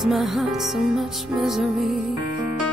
caused my heart so much misery.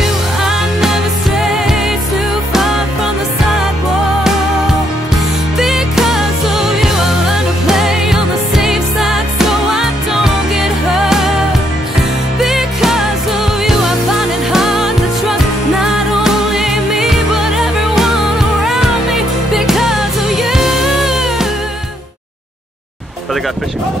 obrigado, Peixinho.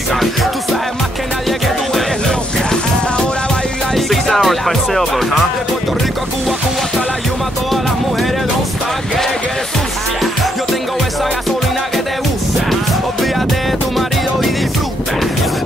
Tú sabes más que nadie que tú eres loca. Ahora baila y Six hours by sailboat, huh? De Puerto Rico a Cuba, Cuba hasta la Yuma, todas las mujeres don't stop, que eres sucia. Yo tengo esa gasolina que te gusta. Olvídate tu marido y disfruta.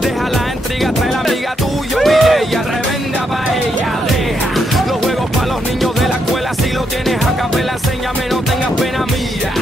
Deja la intriga, trae la amiga tuya y ella revenda pa' ella. Deja los juegos para los niños de la escuela. Si lo tienes a capela, enséñame, no tengas pena, mira.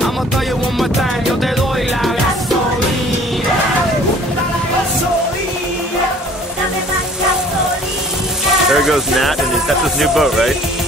I'ma tell you one time, yo There goes Nat, and that's his new boat, right?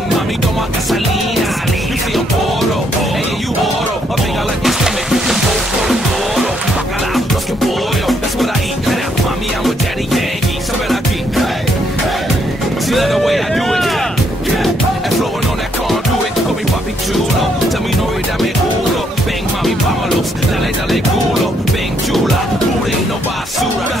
duro. Te mi y dame culo, Ven mami, vámonos, dale, dale culo. Ven chula, pura no basura.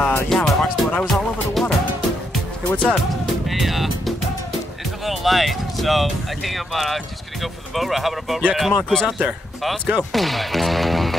uh, yeah, my rock split. I was all over the water. Hey, what's up? Hey, uh, it's a little light, so I think I'm uh, just gonna go for the boat ride. How about a boat yeah, ride? Yeah, come on, who's out there? Huh? Let's go.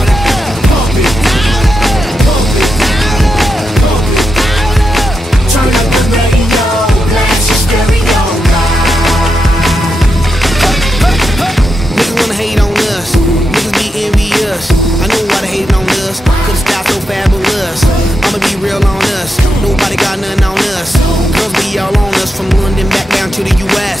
Why they hating on us? 'Cause it's got so fabulous. I'ma be real on us. Nobody got nothing on us. Girls be all on us from London back down to the U.S.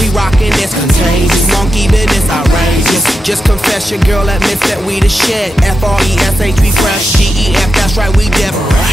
We rockin', this contagious. Monkey business outrageous. Just confess your girl admits that we the shit. F R E S H, we fresh. G E F, that's right, we Deborah.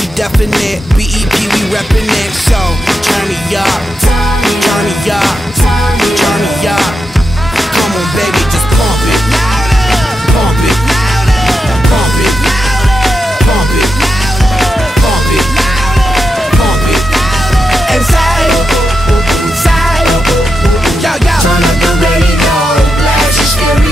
We definite. B E P, we reppin' it. So turn me up, turn me up, turn me up.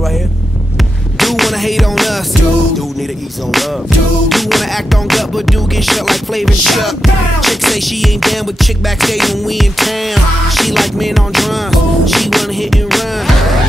Out right here. Do wanna hate on us, dude. Dude need to eat some love. Dude, do wanna act on gut, but do get shut like Flavor Chuck. Chick say she ain't down with chick backstage when we in town. She like men on drums. She wanna hit and run.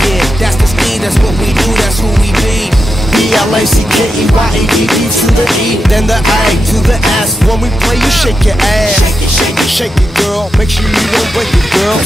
Yeah, that's the speed, that's what we do, that's who we be. B-L-A-C-K-E-Y-A-D-D to the E, then the A to the S. When we play, you shake your ass. Shake it, shake it, shake it, girl. Make sure you don't break it, girl.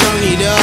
Turn it up,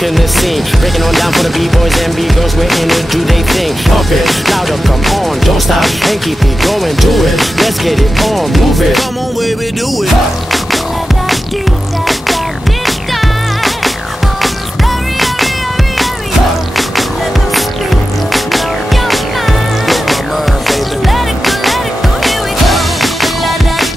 direct rocking the scene. Breaking on down for the B-boys and B-girls, we're in it, do they thing. Pump it, louder, come on, don't stop, and keep it going, do it. Let's get it on, move it. Come on, baby, do it.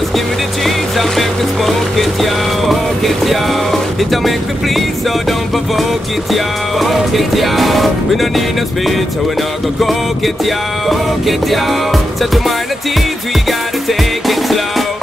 Just give me the cheese, I'll make me smoke it, yo. Smoke it, yo. It'll make me please, so don't provoke it, yo. Smoke it, yo. We don't need no speed, so we're not gonna go coke it, yo. Coke it, yo. So to mind the teeth, we gotta take it slow.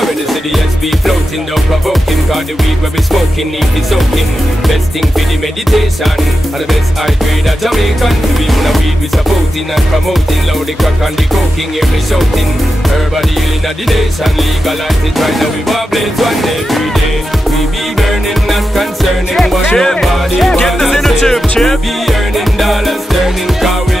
So when the city SB floating, don't provoking. Cause the weed where we smoking, need be soaking. Best thing for the meditation. And the best high grade of Jamaican. We wanna weed we supporting and promoting. Loud the crack and the coking, hear me shouting. Herbal healing of the nation Legalize it. Right now, we wobble one every day. We be burning, not concerning. What Chip, nobody get this inner say. tube, Chip. We be earning dollars, turning Cause we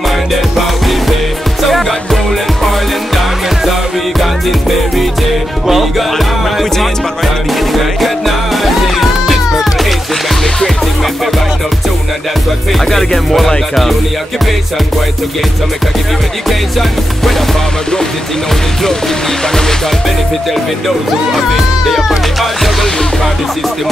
minded how we pay. Some got gold and oil and diamonds All we got is Mary J Well, Legalize I- we talked about right in the beginning, right? Recognize it. This purple haze, it make me crazy, make me write no tune, and that's what pays I gotta get more like, not the um, only occupation going to get, so make I give you education. When a farmer grows it, he knows it grows it, economical benefit, helping those who have it. They up on the hard juggling, cause the system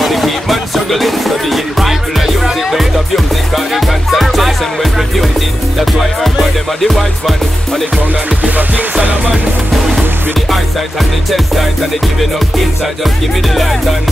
only keep man struggling, studying people are use it, don't abuse it, cause the concentration when refusing. That's why I for them are the wise man, and they found and they give a King Solomon. With the eyesight and the chest tight, and they giving up inside, just give me the light and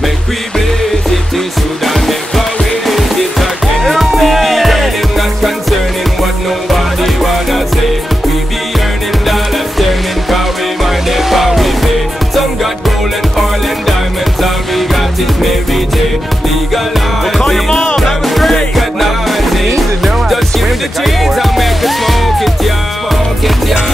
make we blaze it, in should and make our ways it again. We be earning, not concerning what nobody wanna say. We be earning dollars, turning car we mind if how we pay. Some got gold and oil and diamonds, all we got is Mary J. Legalize Well, call your mom, that was great. Recognize it. need to know how to Just give me the cheese,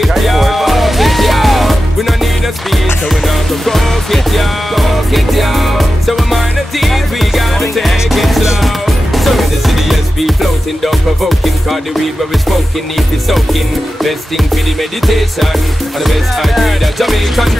it, board. Smoke it, yeah. We don't need a speed, so we not go coke it, yeah. It, yeah. So we mind the teeth, we gotta take it slow. So in the city, yes, be floating, don't provoking. Cause the weed where we smoking, need be soaking. Best thing for the meditation. And the best high grade of Jamaican.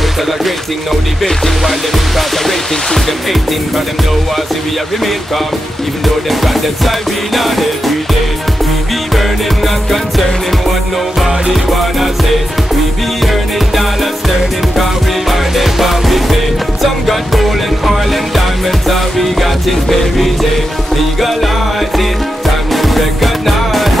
As a great thing, no debating while them incarcerating, shoot them 18, cause them know us, we have remain calm, even though them got them siren on every day. We be burning, not concerning what nobody wanna say. We be earning dollars, turning, cause we earn it, we pay. Some got gold and oil and diamonds, all we got is Mary J. Legalize it, time you recognize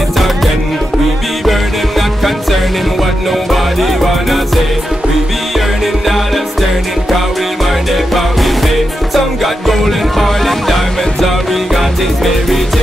it again. We be burning, not concerning what nobody wanna say. We be earning dollars, turning, cause we mind it, we pay. Some got gold and oil and diamonds, all we got is Mary J.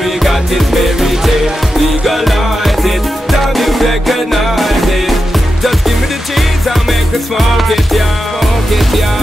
we got is Mary J. Legalize it, time you recognize it. Just give me the cheese, I'll make it smoke it, yo. Smoke it, yo.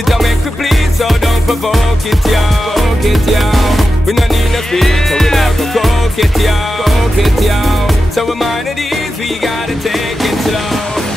It'll make me please, so don't provoke it, yo. Provoke it, yo. We no need no speed, so we not go coke it, yo. Coke it, yo. So we're mind at ease, we gotta take it slow.